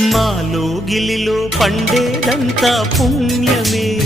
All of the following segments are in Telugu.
మాలో గిలిలో పండేదంతా పుణ్యమే.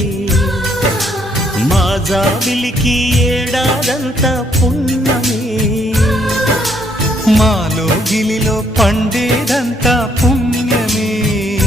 మా జాబిలికి ఏడాదంతా పుణ్యమే. మాలో గిలిలో పండేదంతా పుణ్యమే.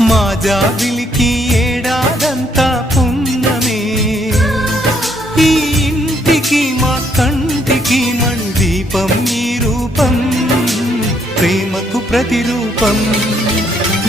మా జాబిలికి ఏడాదంతా పుణ్యమే. ఈ ఇంటికి మా కంటికి మందీపం ఈ రూపం ప్రేమకు ప్రతిరూపం.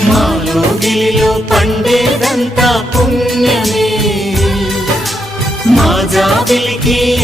మాలో గిలిలో పండేదంతా పుణ్యమే. మా జాబిలికి